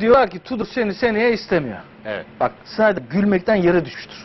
diyorlar ki Tudor seni seneye istemiyor. Evet. Bak Snyder gülmekten yere düşmüştür.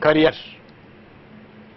Kariyer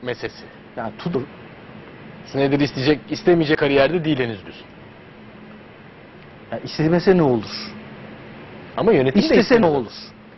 meselesi. Yani Tudor Snyder isteyecek, istemeyecek kariyerde değil henüz diyorsun. ya istemese ne olur? Ama yönetim de İstese ne istemiyor.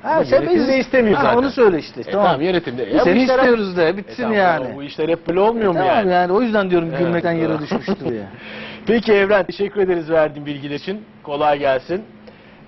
Olur? Ama sen yönetim de biz- istemiyor Ha, zaten. Onu söyle işte. E, tamam. tamam yönetimde. Biz seni işler hep- istiyoruz de E, bitsin tamam, yani. Bu işler hep böyle olmuyor mu tamam yani? yani o yüzden diyorum Evet, gülmekten yere düşmüştür ya. Peki Evren teşekkür ederiz verdiğin bilgiler için. Kolay gelsin.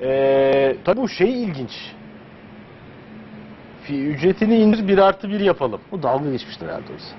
Ee, tabii bu şey ilginç. Fi ücretini indir bir artı bir yapalım. O dalga geçmiştir herhalde orası.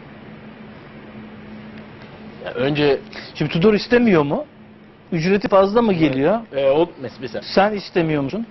Ya önce Şimdi Tudor istemiyor mu? Ücreti fazla mı geliyor? e, o mes- mesela Sen istemiyor musun?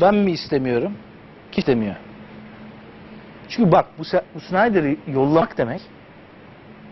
Ben mi istemiyorum? İstemiyor? Çünkü bak bu, bu Snyder'i yollamak demek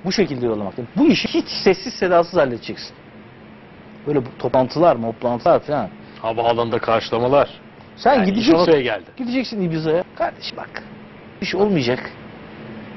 bu şekilde yollamak demek. Bu işi hiç sessiz sedasız halledeceksin. Böyle bu toplantılar, toplantılar falan. havaalanında karşılamalar. Sen Yani gideceksin. oraya geldi. Gideceksin Ibiza'ya. Kardeşim bak. İş olmayacak.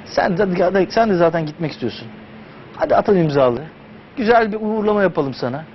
Sen de, sen de zaten gitmek istiyorsun. Hadi atalım imzalı. Güzel bir uğurlama yapalım sana.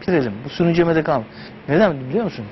Bitirelim. Bu sürüncemede kal. Neden biliyor musun?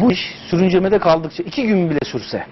Bu iş sürüncemede kaldıkça iki gün bile sürse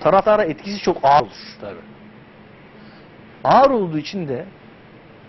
taraftara etkisi çok ağır olur. Tabii. Ağır olduğu için de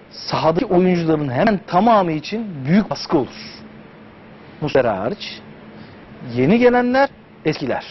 sahadaki oyuncuların hemen tamamı için büyük baskı olur. Muslera hariç. Yeni gelenler eskiler.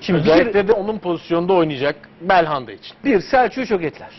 Şimdi bir, Özellikle de onun pozisyonda oynayacak Belhanda için. bir Selçuk'u çok etler.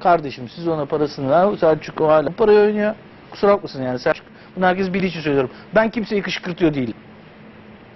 Kardeşim siz ona parasını ver. Selçuk o hala parayı oynuyor. Kusura bakmasın yani Selçuk. Bunu herkes bildiği için söylüyorum. Ben kimseyi kışkırtıyor değilim.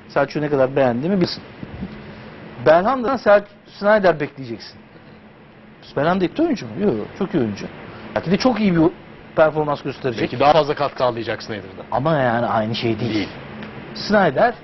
Selçuk'u ne kadar beğendiğimi bilsin. Belhanda'dan Selçuk Snyder bekleyeceksin. Belhanda kötü oyuncu mu? Yok çok iyi oyuncu. Belki de çok iyi bir performans gösterecek. Belki daha fazla katkı sağlayacak Snyder'da. Ama yani aynı şey değil. Değil. Snyder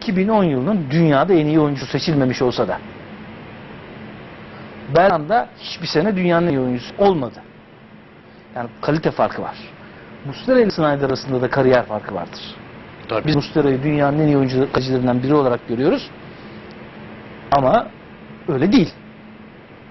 2010 yılının dünyada en iyi oyuncusu seçilmemiş olsa da Belhanda hiçbir sene dünyanın en iyi oyuncusu olmadı. Yani kalite farkı var. Muslera ile Snyder arasında da kariyer farkı vardır. Tabii. Biz Muslera'yı dünyanın en iyi oyuncu kalecilerden biri olarak görüyoruz. Ama öyle değil.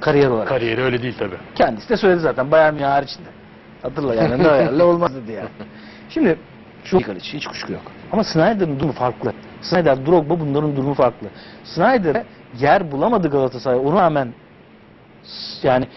Kariyer olarak. Kariyeri öyle değil tabii. Kendisi de söyledi zaten Bayern Münih haricinde. Hatırla yani Neuer'le olmaz dedi yani. Şimdi çok kaleci hiç kuşku yok. Ama Snyder'ın durumu farklı. Snyder, Drogba bunların durumu farklı. Snyder'e yer bulamadı Galatasaray. Ona rağmen yani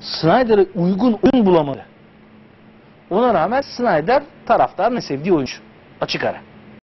Snyder'e uygun oyun bulamadı. Ona rağmen Snyder taraftarın sevdiği oyuncu. Açık ara.